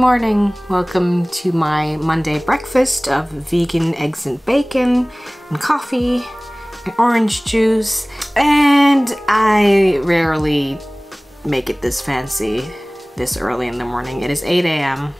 Morning. Welcome to my Monday breakfast of vegan eggs and bacon and coffee and orange juice. And I rarely make it this fancy this early in the morning. It is 8 a.m.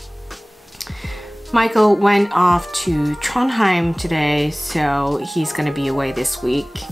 Michael went off to Trondheim today, so he's gonna be away this week.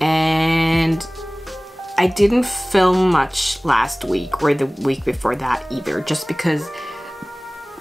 And I didn't film much last week or the week before that either, just because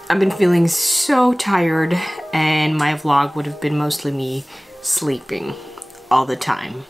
I've been feeling so tired and my vlog would have been mostly me sleeping all the time,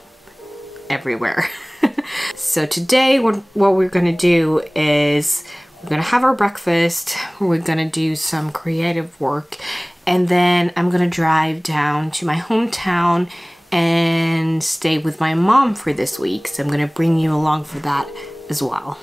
everywhere. so today what, what we're gonna do is we're gonna have our breakfast, we're gonna do some creative work, and then I'm gonna drive down to my hometown and stay with my mom for this week. So I'm gonna bring you along for that as well.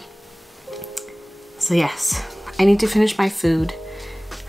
So yes, I need to finish my food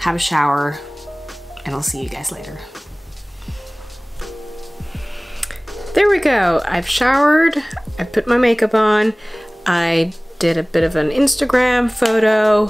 have a shower, and I'll see you guys later. There we go. I've showered, I put my makeup on, I did a bit of an Instagram photo,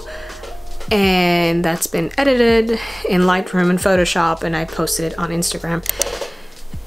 and that's been edited in Lightroom and Photoshop, and I posted it on Instagram.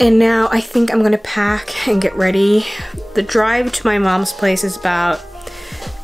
And now I think I'm gonna pack and get ready. The drive to my mom's place is about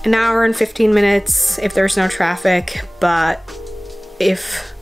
an hour and 15 minutes if there's no traffic, but if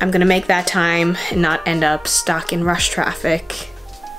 I'm gonna make that time and not end up stuck in rush traffic,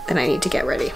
then I need to get ready.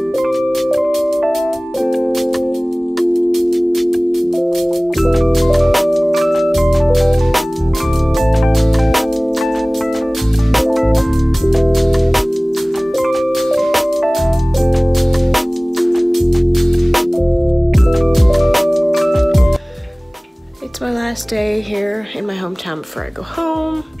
In my hometown before I go home.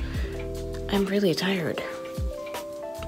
I'm really tired.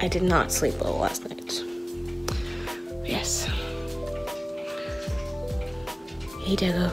I did not sleep well last night. Yes. Hey, Dago.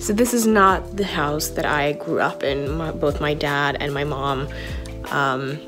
So this is not the house that I grew up in. My, both my dad and my mom um,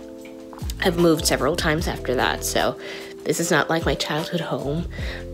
have moved several times after that. So this is not like my childhood home,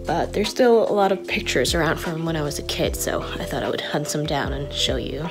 but there's still a lot of pictures around from when I was a kid. So I thought I would hunt some down and show you.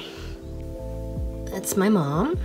That's my mom.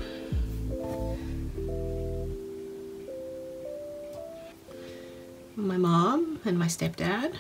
My mom and my stepdad.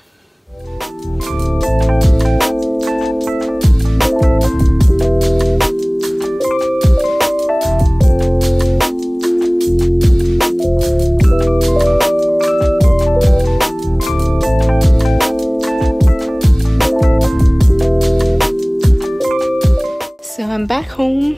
So I'm back home.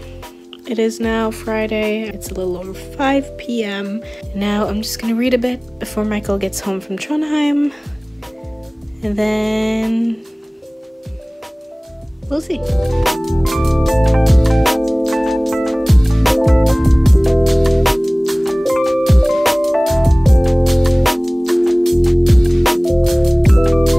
It is now Friday. It's a little over 5 p.m. Now I'm just gonna read a bit before Michael gets home from Trondheim. And then we'll see.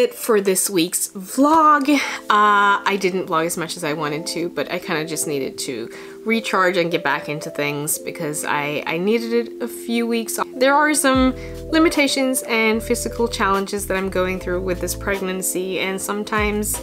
It for this week's vlog. Uh, I didn't vlog as much as I wanted to, but I kind of just needed to recharge and get back into things because I, I needed it a few weeks. There are some limitations and physical challenges that I'm going through with this pregnancy and sometimes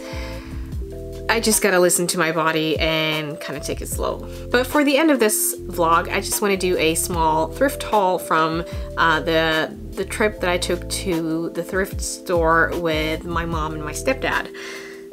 I just gotta listen to my body and kind of take it slow. But for the end of this vlog, I just want to do a small thrift haul from uh, the the trip that I took to the thrift store with my mom and my stepdad.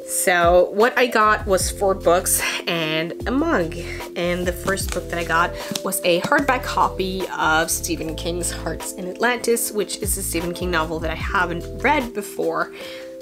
So what I got was four books and a mug. And the first book that I got was a hardback copy of Stephen King's Hearts in Atlantis, which is a Stephen King novel that I haven't read before.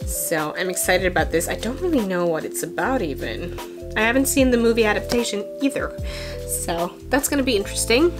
So I'm excited about this. I don't really know what it's about even. I haven't seen the movie adaptation either. So that's gonna be interesting.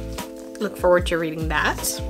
Look forward to reading that.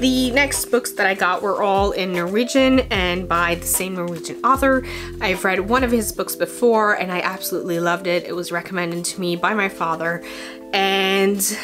The next books that I got were all in Norwegian and by the same Norwegian author. I've read one of his books before and I absolutely loved it. It was recommended to me by my father and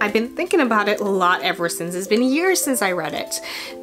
I've been thinking about it a lot ever since. It's been years since I read it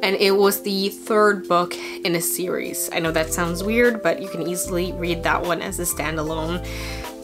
and it was the third book in a series. I know that sounds weird but you can easily read that one as a standalone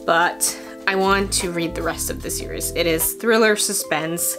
but I want to read the rest of the series. It is thriller suspense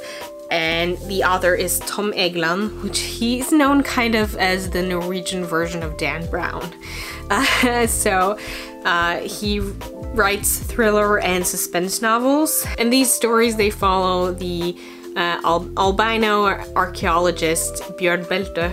and the author is Tom Egeland, which he's known kind of as the Norwegian version of Dan Brown. Uh, so uh, he writes thriller and suspense novels, and these stories they follow the uh, al albino archaeologist Bjørn Beltø,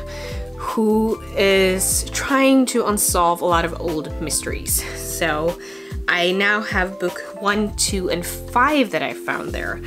who is trying to unsolve a lot of old mysteries. So I now have book one, two, and five that I found there,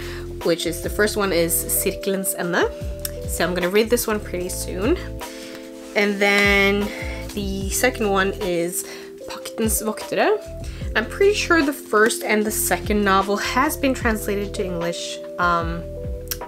which is the first one is Sirkelens Ende. So I'm gonna read this one pretty soon. And then the second one is Paktens Voktere. I'm pretty sure the first and the second novel has been translated to English. Um,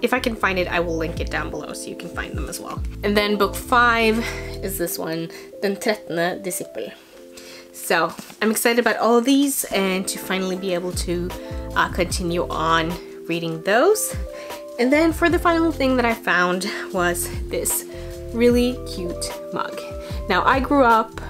if I can find it, I will link it down below so you can find them as well. And then book five is this one, Den trettende disippel. So I'm excited about all of these and to finally be able to uh, continue on reading those. And then for the final thing that I found was this really cute mug. Now I grew up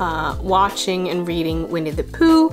uh, watching and reading Winnie the Pooh,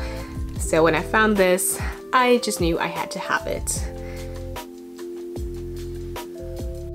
so when I found this, I just knew I had to have it.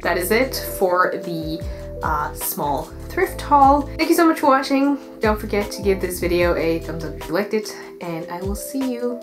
That is it for the uh, small thrift haul. Thank you so much for watching. Don't forget to give this video a thumbs up if you liked it, and I will see you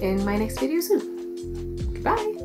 in my next video soon. Goodbye!